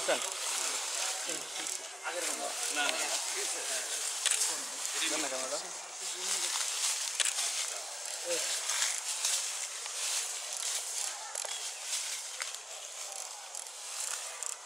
Sultan. Mana kamu ada?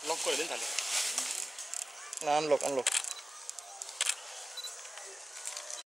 Lock kau ini tadi. Nah, unlock, unlock.